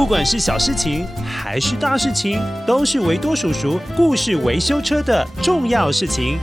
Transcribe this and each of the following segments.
不管是小事情还是大事情，都是维多叔叔故事维修车的重要事情。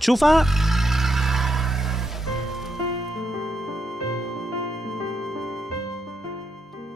出发！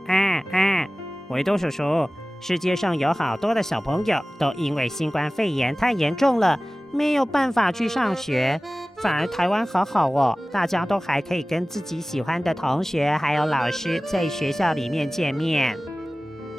啊啊！维多叔叔，世界上有好多的小朋友都因为新冠肺炎太严重了，没有办法去上学。反而台湾好好哦，大家都还可以跟自己喜欢的同学还有老师在学校里面见面。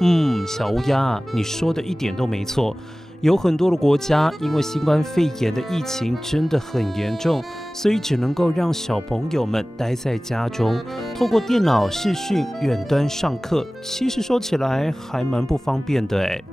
嗯，小乌鸦，你说的一点都没错。有很多的国家因为新冠肺炎的疫情真的很严重，所以只能够让小朋友们待在家中，透过电脑视讯远端上课。其实说起来还蛮不方便的诶。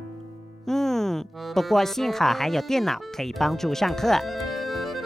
嗯，不过幸好还有电脑可以帮助上课。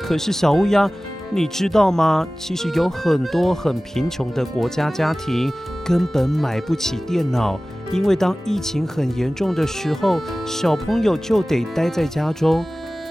可是小乌鸦，你知道吗？其实有很多很贫穷的国家家庭根本买不起电脑。因为当疫情很严重的时候，小朋友就得待在家中，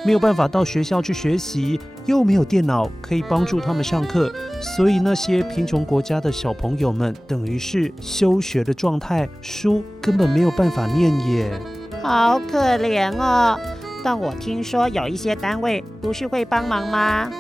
没有办法到学校去学习，又没有电脑可以帮助他们上课，所以那些贫穷国家的小朋友们等于是休学的状态，书根本没有办法念耶。好可怜哦！但我听说有一些单位不是会帮忙吗？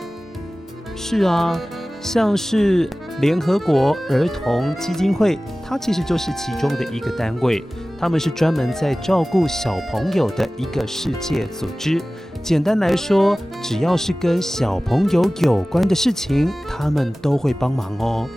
是啊，像是联合国儿童基金会。它其实就是其中的一个单位，他们是专门在照顾小朋友的一个世界组织。简单来说，只要是跟小朋友有关的事情，他们都会帮忙哦。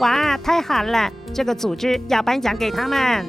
哇，太好了！这个组织要颁奖给他们。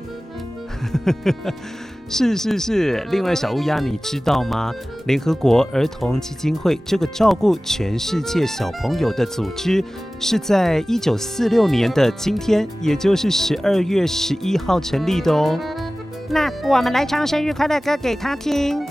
是是是，另外小乌鸦，你知道吗？联合国儿童基金会这个照顾全世界小朋友的组织，是在一九四六年的今天，也就是十二月十一号成立的哦。那我们来唱生日快乐歌给他听。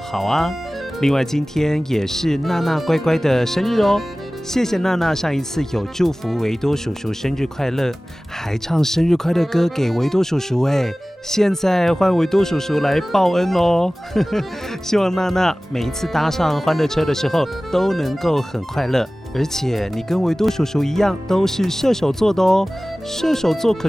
好啊，另外今天也是娜娜乖乖的生日哦。谢谢娜娜上一次有祝福维多叔叔生日快乐，还唱生日快乐歌给维多叔叔哎，现在换维多叔叔来报恩喽！希望娜娜每一次搭上欢乐车的时候都能够很快乐。而且你跟维多叔叔一样，都是射手座的哦。射手座可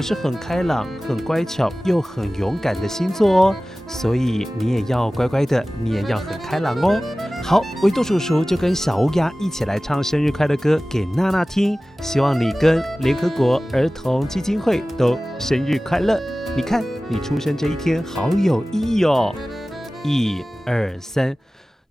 是很开朗、很乖巧又很勇敢的星座哦。所以你也要乖乖的，你也要很开朗哦。好，维多叔叔就跟小乌鸦一起来唱生日快乐歌给娜娜听。希望你跟联合国儿童基金会都生日快乐。你看，你出生这一天好有意义哦。一二三，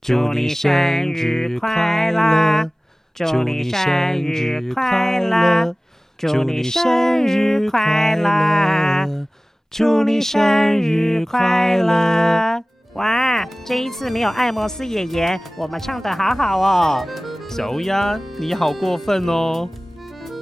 祝你生日快乐！祝你生日快乐！祝你生日快乐！祝你生日快乐！哇，这一次没有爱摩斯爷爷，我们唱的好好哦。小乌鸦，你好过分哦。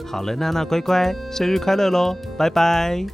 好了，娜娜乖乖，生日快乐喽，拜拜。